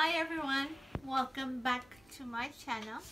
Hi everyone, welcome back to my channel.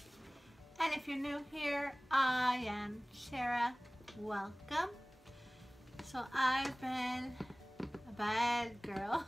And if you're new here, I am Tera. Welcome. So I've been a bad girl.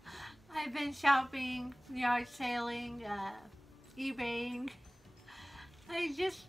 I've been shopping, yard sailing, uh, eBaying. I just,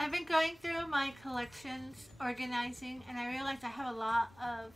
I've been going through my collections, organizing, and I realized I have a lot of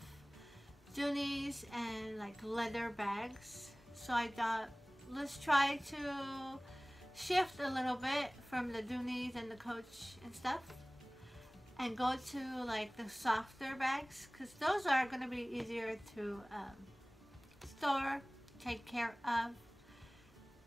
Dooneys and like leather bags. So I thought, let's try to shift a little bit from the Dooneys and the Coach and stuff and go to like the softer bags because those are going to be easier to um, store, take care of,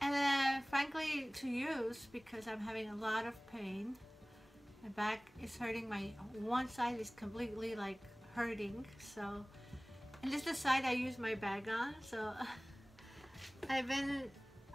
and then frankly to use because I'm having a lot of pain. My back is hurting. My one side is completely like hurting. So, and this is the side I use my bag on. So, I've been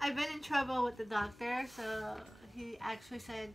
I've been in trouble with the doctor. So he actually said,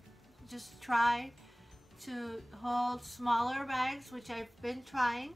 just try to hold smaller bags, which I've been trying.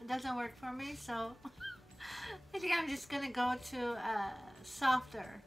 It doesn't work for me, so I think I'm just gonna go to uh, softer.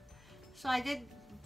So I did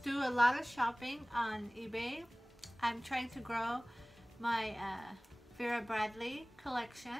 do a lot of shopping on eBay. I'm trying to grow my uh, Vera Bradley collection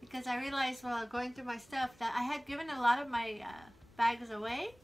because I realized while going through my stuff that I had given a lot of my uh, bags away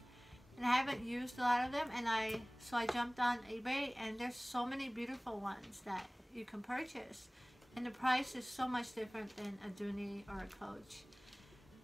and I haven't used a lot of them and I so I jumped on eBay and there's so many beautiful ones that you can purchase and the price is so much different than a Dooney or a Coach.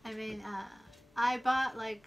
I mean uh, I bought like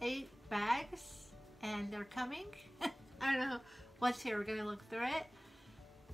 eight bags and they're coming. I don't know what's here. We're gonna look through it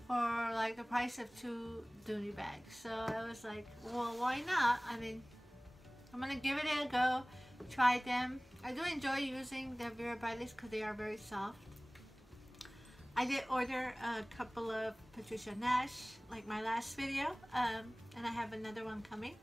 for like the price of two Dooney bags. So I was like, well, why not? I mean, I'm gonna give it a go, try them. I do enjoy using the Vera Bradleys because they are very soft. I did order a couple of Patricia Nash, like my last video, um, and I have another one coming.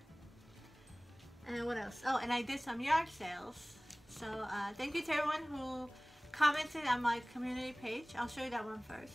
And what else? Oh, and I did some yard sales. So uh, thank you to everyone who commented on my community page. I'll show you that one first.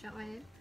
Jump right in.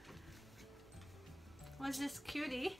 What's this cutie?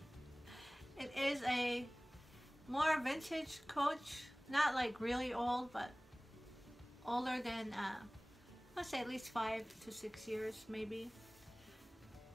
It is a more vintage coach not like really old, but older than, uh, let's say at least five to six years maybe.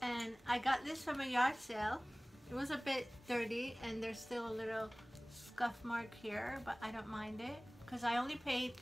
And I got this from a yard sale. It was a bit dirty and there's still a little scuff mark here, but I don't mind it because I only paid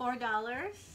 $4.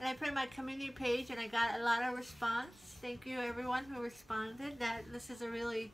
And I put my community page and I got a lot of response. Thank you everyone who responded that this is a really,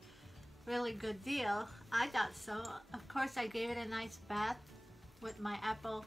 really good deal. I thought so. Of course I gave it a nice bath with my Apple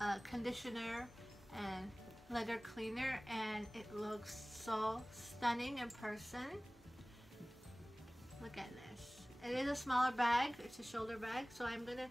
uh, conditioner and leather cleaner and it looks so stunning in person. Look at this. It is a smaller bag. It's a shoulder bag. So I'm going to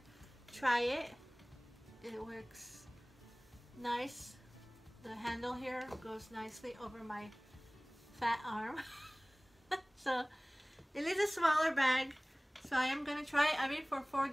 try it. It works nice. The handle here goes nicely over my fat arm. so it is a smaller bag. So I am going to try it. I mean for $4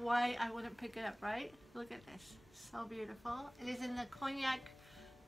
why I wouldn't pick it up, right? Look at this. So beautiful. It is in the cognac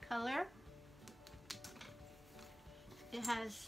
color. It has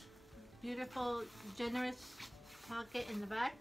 beautiful, generous pocket in the back.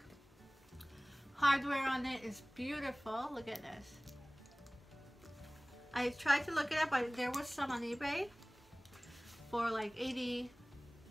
Hardware on it is beautiful. Look at this. I tried to look it up. but there was some on eBay for like 80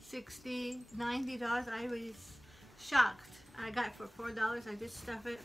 60 90 dollars I was shocked I got for four dollars I just stuff it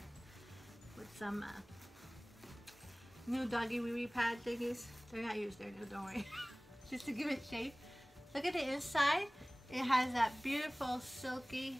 with some uh, new doggy wee wee pad thingies. They're not used, they're new, don't worry. Just to give it shape. Look at the inside. It has that beautiful silky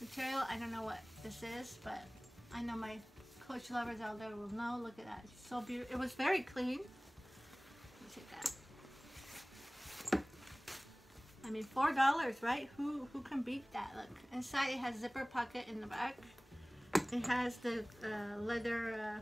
material. I don't know what this is, but I know my coach lovers out there will know. Look at that. It's so beautiful. It was very clean. Take that. I mean, four dollars, right? Who who can beat that? Look, inside it has zipper pocket in the back. It has the uh, leather uh,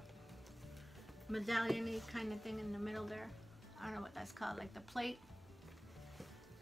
medallion kind of thing in the middle there. I don't know what that's called, like the plate.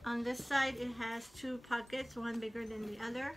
On this side, it has two pockets, one bigger than the other.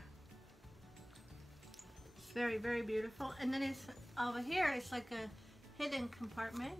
It's very, very beautiful. And then it's over here, it's like a hidden compartment.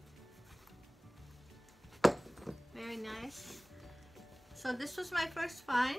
Very nice. So this was my first find.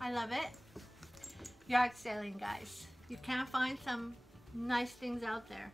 I love it. Yard sailing, guys. You can't find some nice things out there.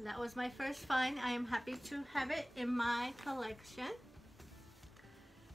that was my first find. I am happy to have it in my collection.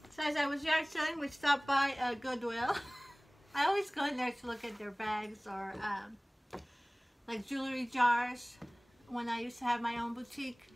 So as I was yard selling, we stopped by uh, Goodwill. I always go in there to look at their bags or um, like jewelry jars. When I used to have my own boutique,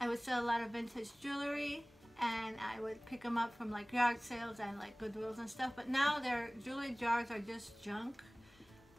I would sell a lot of vintage jewelry and I would pick them up from like yard sales and like Goodwills and stuff. But now their jewelry jars are just junk.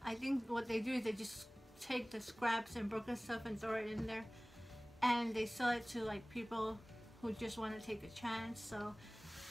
I think what they do is they just take the scraps and broken stuff and throw it in there and they sell it to like people who just want to take a chance. So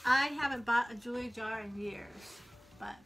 I haven't bought a jewelry jar in years, but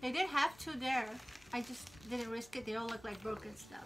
they did have two there. I just didn't risk it. They all look like broken stuff.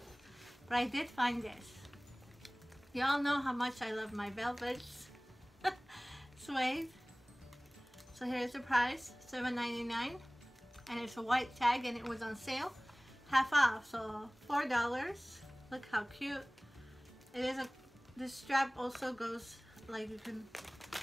But I did find this. Y'all know how much I love my velvets. suede. So here's the price, $7.99. And it's a white tag and it was on sale. Half off, so $4. Look how cute. It is a, this strap also goes, like you can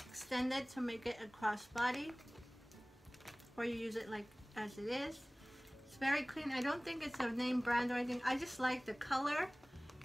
extend it to make it a crossbody. Or you use it like as it is. It's very clean. I don't think it's a name brand or anything. I just like the color.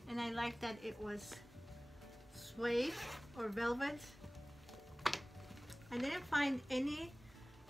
And I like that it was suede or velvet. I didn't find any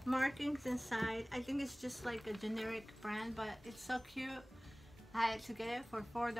markings inside. I think it's just like a generic brand, but it's so cute. I had to get it for $4.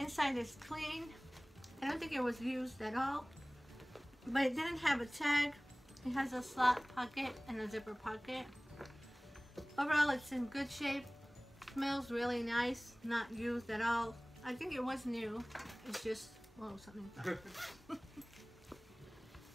Inside is clean. I don't think it was used at all. But it didn't have a tag. It has a slot pocket and a zipper pocket. Overall, it's in good shape. Smells really nice. Not used at all. I think it was new. It's just, whoa, something.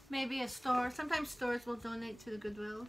maybe a store. Sometimes stores will donate to the Goodwill.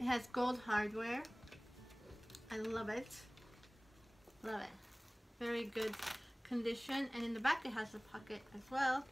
It has gold hardware. I love it. Love it. Very good condition. And in the back it has a pocket as well.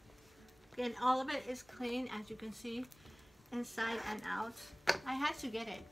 Again, all of it is clean as you can see inside and out. I had to get it.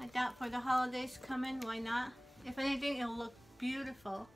I thought for the holidays coming, why not? If anything, it'll look beautiful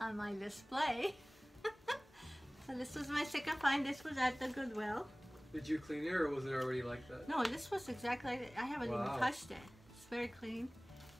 on my display. so this was my second find. This was at the Goodwill. Did you clean it or was it already like that? No, this was exactly like it. I haven't Wow. even touched it. It's very clean.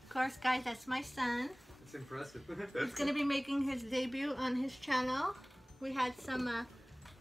Of course, guys, that's my son. It's impressive. He's going to be making his debut on his channel. We had some, uh,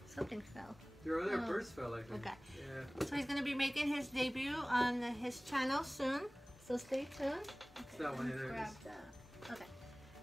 something fell. Your other Oh. purse fell, I think. Okay. Yeah. So he's going to be making his debut on his channel soon. So stay tuned. It's that one, let me there it grab is. Okay.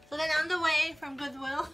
So then on the way from Goodwill,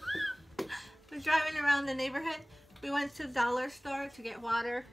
we're driving around the neighborhood. We went to the dollar store to get water.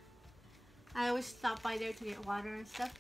I always stop by there to get water and stuff.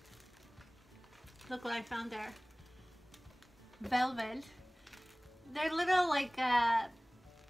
Look what I found there. Velvet. They're little like uh,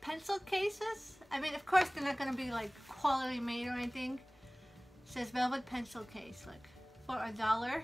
pencil cases. I mean, of course they're not gonna be like quality made or anything. It says velvet pencil case. Look, for a dollar.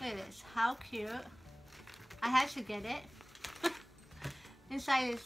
Look at this. How cute. I had to get it. Inside is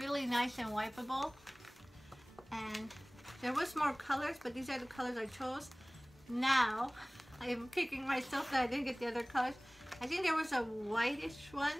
really nice and wipeable. And there was more colors, but these are the colors I chose. Now, I am kicking myself that I didn't get the other colors. I think there was a whitish one.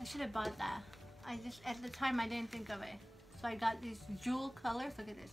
I should have bought that. I just, at the time, I didn't think of it. So I got these jewel colors. Look at this.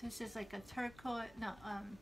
So This is like a turquoise, no, um,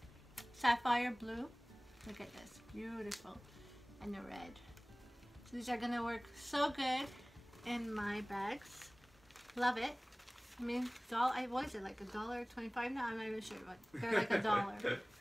sapphire blue. Look at this. Beautiful. And the red. So these are going to work so good in my bags. Love it. I mean, doll. I what is it like a dollar twenty-five now? I'm not even sure, but they're like a dollar.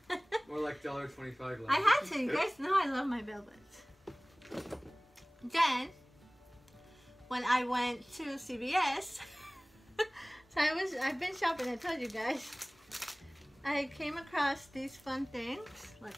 More like dollar twenty-five. I had to. You guys know I love my velvets. Then, when I went to CVS, so I was I've been shopping. I told you guys. I came across these fun things. Look,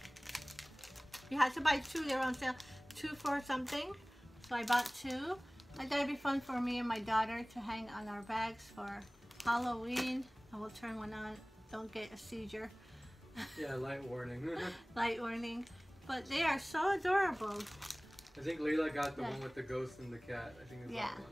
you had to buy two. They were on sale, two for something. So I bought two. I thought it'd be fun for me and my daughter to hang on our bags for Halloween. I will turn one on. Don't get a seizure. Yeah, light warning. Light warning. But they are so adorable. I think Leila got the Yeah. one with the ghost and the cat. I think it's Yeah. that one.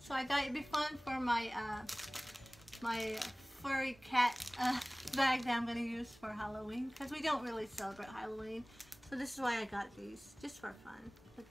So I thought it'd be fun for my uh, my furry cat uh, bag that I'm gonna use for Halloween because we don't really celebrate Halloween. So this is why I got these, just for fun.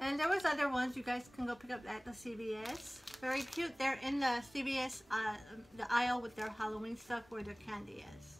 And there was other ones you guys can go pick up at the CVS. Very cute. They're in the CVS uh, the aisle with their Halloween stuff where their candy is.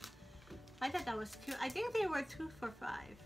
I thought that was cute. I think they were two for five,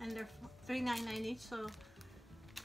and they're three nine nine each. So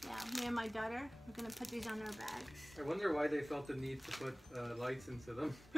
Yeah, me and my daughter, we're gonna put these on our bags. I wonder why they felt the need to put uh, lights into them.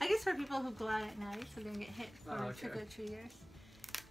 I guess for people who go out at night so they don't get hit for Oh, okay. trick or treaters.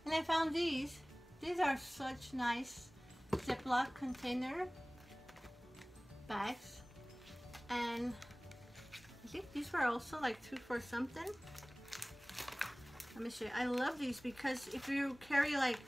And I found these. These are such nice Ziploc container bags. And I think these were also like two for something. Let me show you. I love these because if you carry like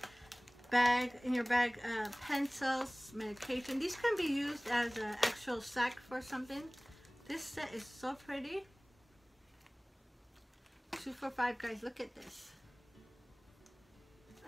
bag in your bag uh, pencils, medication, these can be used as an actual sack for something. This set is so pretty. Two for five guys, look at this.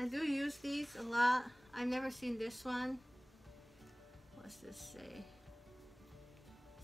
I do use these a lot. I've never seen this one. What's this say? It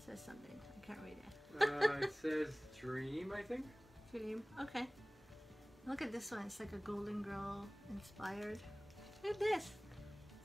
says something. I can't read it. uh, it says dream, I think. Dream. Okay. Look at this one. It's like a Golden Girl inspired. Look at this.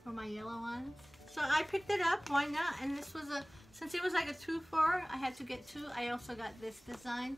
For my yellow ones. So I picked it up. Why not? And this was a, since it was like a two for, I had to get two. I also got this design.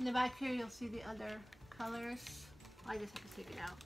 In the back here, you'll see the other colors. I just have to take it out.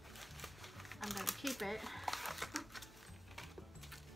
I'm to keep it.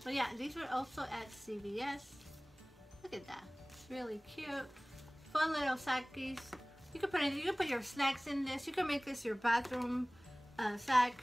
But yeah, these were also at CVS. Look at that. It's really cute. Fun little sackies. You can put it, you can put your snacks in this. You can make this your bathroom uh, sack.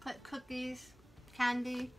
Put cookies, candy,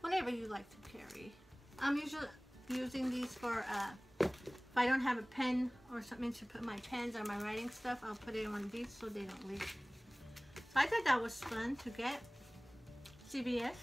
whatever you like to carry. I'm usually using these for uh, if I don't have a pen or something to put my pens or my writing stuff. I'll put it in one of these so they don't leak. I thought that was fun to get. CVS.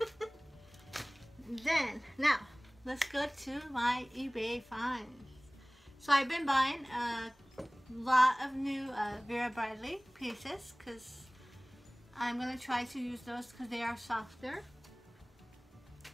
then now let's go to my eBay finds. So I've been buying a lot of new uh, Vera Bradley pieces because I'm going to try to use those because they are softer.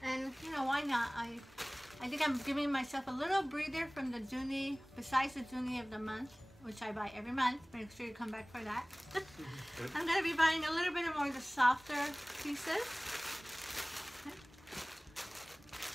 And you know, why not? I I think I'm giving myself a little breather from the Dooney, besides the Dooney of the month, which I buy every month. Make sure you come back for that. I'm going to be buying a little bit of more of the softer pieces.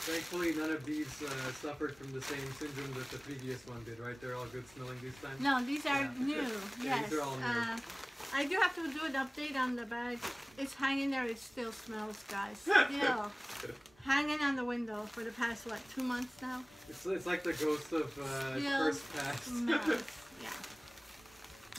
Thankfully, none of these uh, suffered from the same syndrome that the previous one did, right? They're all good smelling this time. No, these are Yeah. new. Yeah, yes. these are all new. Uh, I do have to do an update on the bag. It's hanging there. It still smells, guys. Still hanging on the window for the past what two months now. It's, it's like the ghost of uh, first pass. Yeah.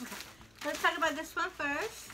Okay. Let's talk about this one first.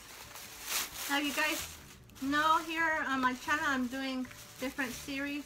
Now you guys know here on my channel I'm doing different series.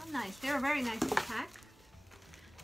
Oh, nice. They're very nicely packed.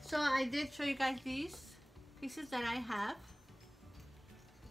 So I did show you guys these pieces that I have.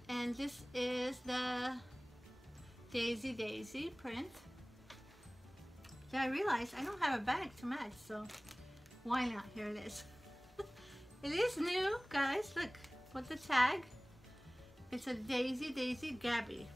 And this is the Daisy Daisy print. Then I realized I don't have a bag to match, so why not? Here it is. It is new, guys. Look, with the tag. It's a Daisy Daisy Gabby.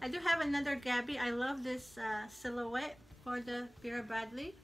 I do have another Gabby. I love this uh, silhouette for the Vera Bradley.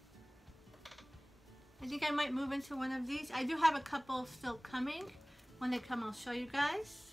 I think I might move into one of these. I do have a couple still coming. When they come, I'll show you guys.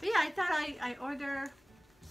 But yeah, I thought I, I order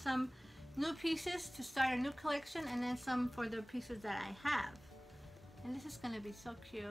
some new pieces to start a new collection and then some for the pieces that I have. And this is going to be so cute.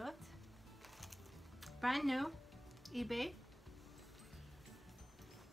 Brand new. eBay.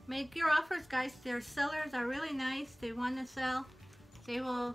Make your offers, guys. Their sellers are really nice. They want to sell. They will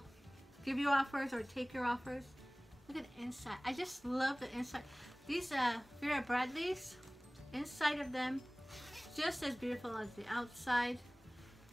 give you offers or take your offers. Look at the inside. I just love the inside. These uh, Vera Bradleys, inside of them, just as beautiful as the outside.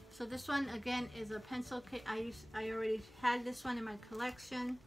So this one again is a pencil case. I used, I already had this one in my collection.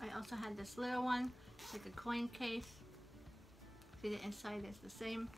I also had this little one, like a coin case. The inside is the same.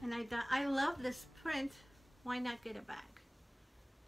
And I thought I love this print. Why not get a bag?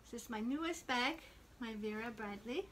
This is my newest bag, my Vera Bradley.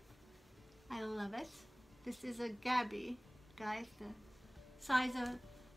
I love it. This is a Gabby, guys. The size of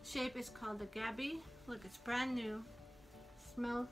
shape is called the Gabby. Look, it's brand new. Smells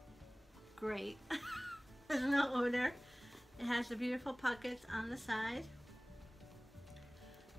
great. There's no odor. It has the beautiful pockets on the side.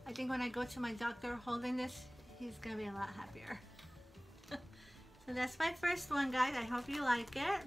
I think when I go to my doctor holding this, he's gonna be a lot happier. so that's my first one, guys. I hope you like it.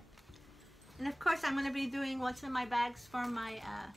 And of course, I'm gonna be doing what's in my bags for my uh,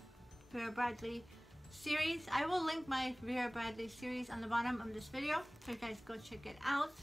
Vera Bradley series. I will link my Vera Bradley series on the bottom of this video, so you guys go check it out.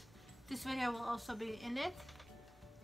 This video will also be in it.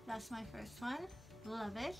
That's my first one. Love it.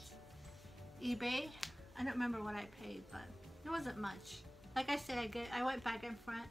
eBay. I don't remember what I paid, but It wasn't much. Like I said, I get I went back and front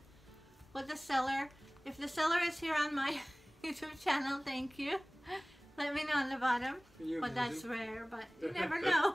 with the seller. If the seller is here on my YouTube channel, thank you. Let me know on the bottom. But that's rare, but you never know.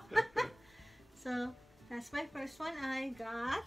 so that's my first one I got.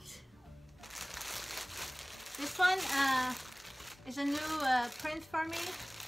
This one uh, is a new uh, print for me,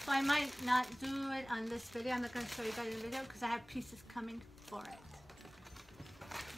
so I might not do it on this video. I'm not going to show you guys in the video because I have pieces coming for it.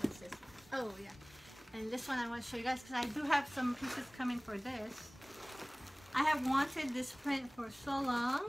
What's this one? Oh, yeah. And this one I want to show you guys because I do have some pieces coming for this. I have wanted this print for so long.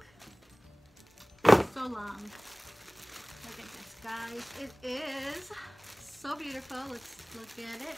So long. Look at this, guys. It is so beautiful. Let's look at it.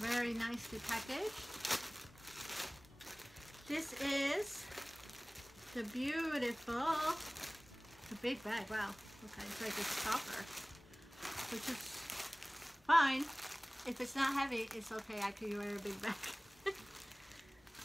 Very nicely packaged. This is the beautiful, the big bag. Wow. Okay, it's like a stopper, which is fine. If it's not heavy, it's okay. I can wear a big bag.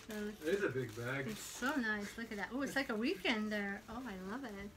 so It is a big bag. it's so nice. Look at that. Oh, it's like a weekend there. Oh, I love it.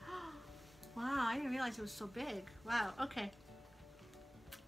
Wow, I didn't realize it was so big. Wow, okay.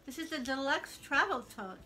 This is the deluxe travel tote.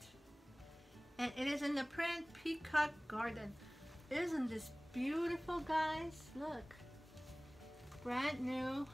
And it is in the print Peacock Garden. Isn't this beautiful, guys? Look. Brand new.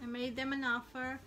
I made them an offer.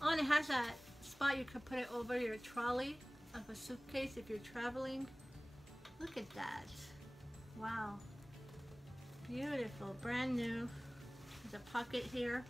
Oh, and it has that spot you could put it over your trolley of a suitcase if you're traveling. Look at that. Wow. Beautiful, brand new. There's a pocket here.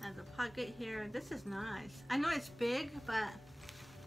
There's a pocket here. This is nice. I know it's big, but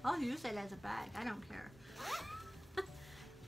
I'll use it as a bag. I don't care.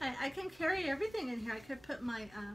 I, I can carry everything in here. I could put my uh,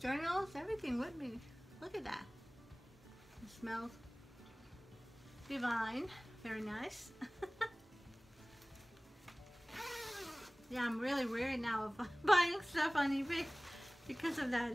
journals, everything with me. Look at that. It smells divine. Very nice. yeah, I'm really weary now of buying stuff on eBay because of that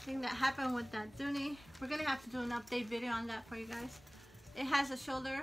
thing that happened with that Dooney. We're gonna have to do an update video on that for you guys. It has a shoulder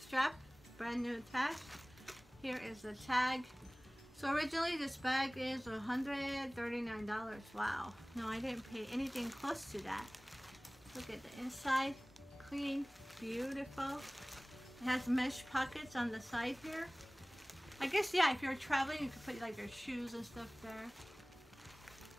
strap, brand new tag. Here is the tag. So originally this bag is $139. Wow. No, I didn't pay anything close to that. Look at the inside. Clean, beautiful. It has mesh pockets on the side here. I guess, yeah, if you're traveling, you could put like your shoes and stuff there.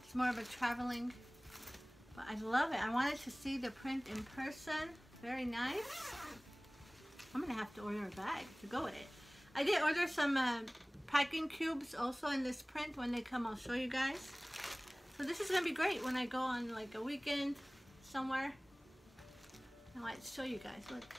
It's more of a traveling. But I love it. I wanted to see the print in person. Very nice. I'm going to have to order a bag to go with it. I did order some uh, packing cubes also in this print. When they come, I'll show you guys. So this is going to be great when I go on like a weekend somewhere. I might show you guys. Look.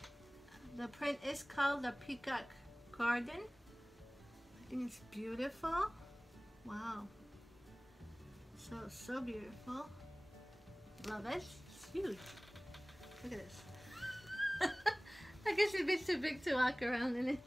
The print is called the Peacock Garden. Think it's beautiful. Wow. So, so beautiful. Love it. It's huge. Look at this. I guess it'd be too big to walk around in it.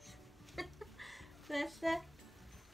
That's the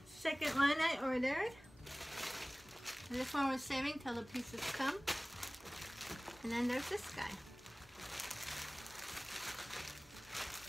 second one I ordered. This one we're saving till the pieces come. And then there's this guy.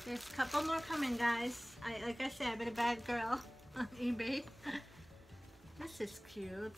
There's a couple more coming, guys. I like I said, I've been a bad girl on eBay. this is cute.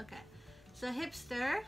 Okay, so hipster.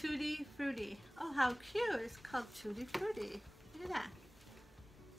Tutti Frutti. Oh, how cute! It's called Tutti Frutti. Look at that.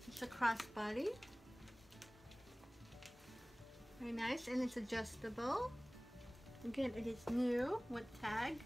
It's a crossbody. Very nice, and it's adjustable. Again, it is new with tag.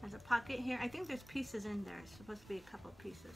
There's a pocket here. I think there's pieces in there. It's supposed to be a couple pieces.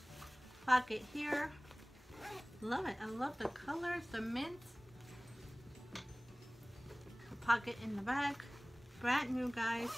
Pocket here. Love it. I love the colors, the mint. Pocket in the back. Brand new, guys.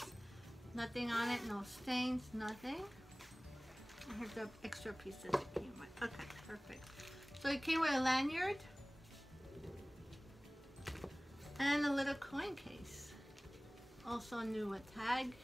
Nothing on it. No stains. Nothing. Here's the extra pieces it came with. Okay, perfect. So it came with a lanyard and a little coin case. Also new with tag.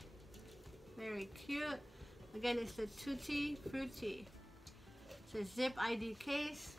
Very cute. Again, it's the Tutti Frutti. It's a zip ID case.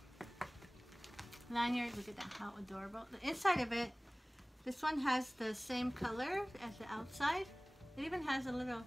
Lanyard, look at that, how adorable. The inside of it, this one has the same color as the outside. It even has a little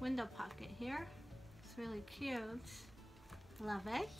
window pocket here. It's really cute. Love it.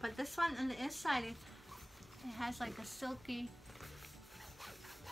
But this one on the inside, it, it has like a silky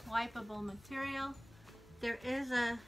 wipeable material. There is a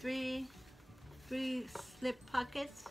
three three slip pockets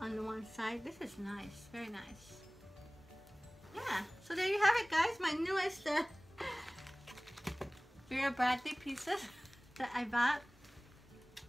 on the one side. This is nice, very nice. Yeah, so there you have it guys, my newest uh, Vera Bradley pieces that I bought.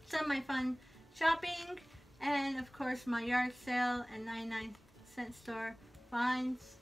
Some of my fun shopping and of course my yard sale and 99 cent store finds.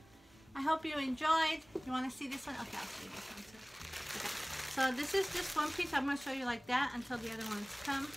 I hope you enjoyed. You want to see this one? Okay, I'll you this one too. Okay. So this is just one piece. I'm going to show you like that until the other ones come.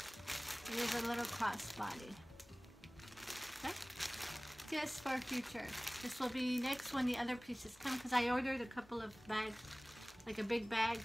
It is a little crossbody. Just for future. This will be next when the other pieces come because I ordered a couple of bags, like a big bag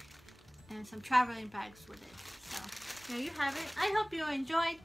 and some traveling bags with it. So there you have it. I hope you enjoyed.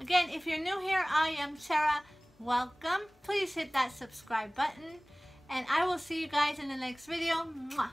Again, if you're new here, I am Tera. Welcome. Please hit that subscribe button. And I will see you guys in the next video. Mwah.